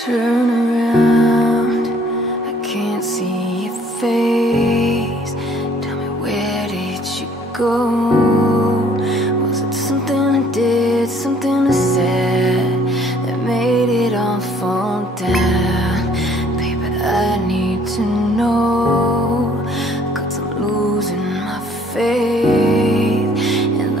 Turn around,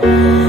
But always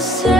we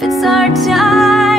if it's our time